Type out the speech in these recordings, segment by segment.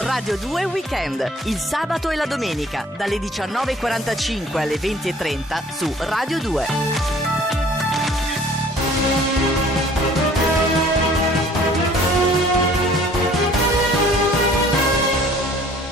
Radio 2 Weekend, il sabato e la domenica, dalle 19.45 alle 20.30 su Radio 2.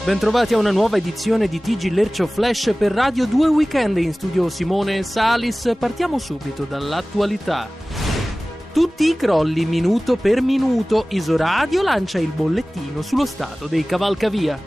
Bentrovati a una nuova edizione di TG Lercio Flash per Radio 2 Weekend in studio Simone Salis. Partiamo subito dall'attualità. Tutti i crolli minuto per minuto. Isoradio lancia il bollettino sullo stato dei cavalcavia.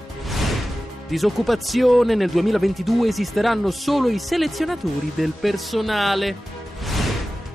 Disoccupazione nel 2022 esisteranno solo i selezionatori del personale.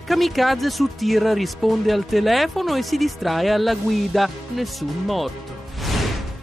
Kamikaze su tir risponde al telefono e si distrae alla guida. Nessun morto.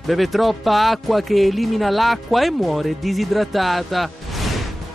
Beve troppa acqua che elimina l'acqua e muore disidratata.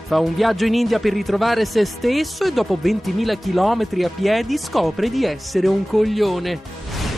Fa un viaggio in India per ritrovare se stesso e dopo 20.000 km a piedi scopre di essere un coglione.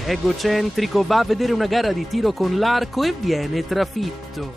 Egocentrico va a vedere una gara di tiro con l'arco e viene trafitto.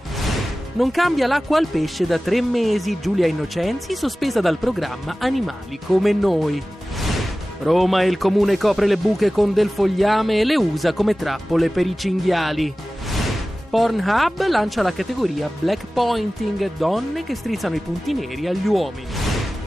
Non cambia l'acqua al pesce da tre mesi, Giulia Innocenzi sospesa dal programma Animali come noi. Roma e il comune copre le buche con del fogliame e le usa come trappole per i cinghiali. Pornhub lancia la categoria Black Pointing, donne che strizzano i punti neri agli uomini.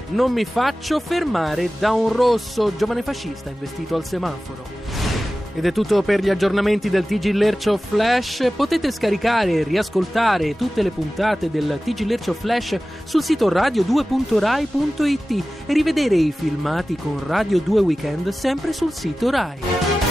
Non mi faccio fermare da un rosso, giovane fascista investito al semaforo. Ed è tutto per gli aggiornamenti del TG Lercio Flash. Potete scaricare e riascoltare tutte le puntate del TG Lercio Flash sul sito radio2.rai.it e rivedere i filmati con Radio 2 Weekend sempre sul sito Rai.